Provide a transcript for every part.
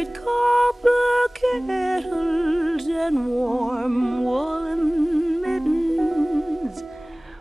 White copper kettles and warm woolen mittens,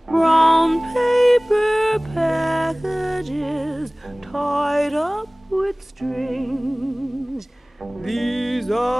brown paper packages tied up with strings. These are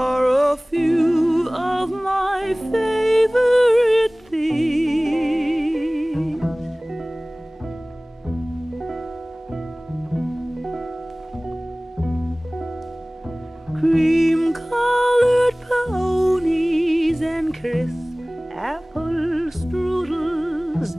Cream colored ponies and crisp apple strudels,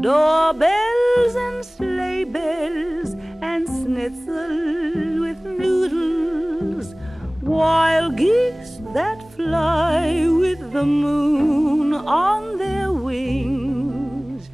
doorbells and sleigh bells and schnitzel with noodles, wild geese that fly with the moon on their wings.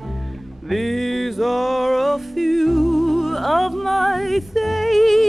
These are a few of my favorite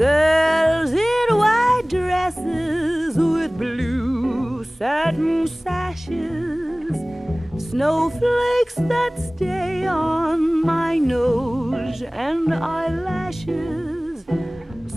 Girls in white dresses with blue satin sashes, snowflakes that stay on my nose and eyelashes,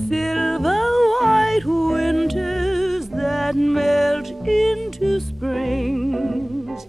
silver white winters that melt into springs.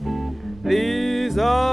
These are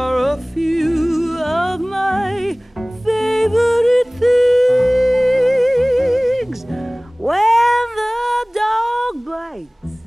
bites,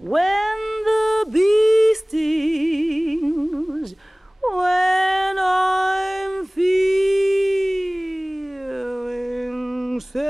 when the bee stings, when I'm feeling sad,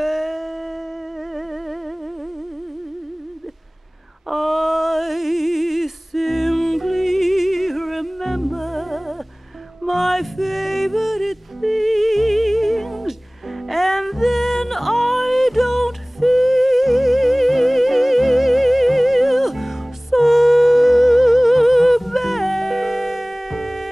I simply remember my favorite thing.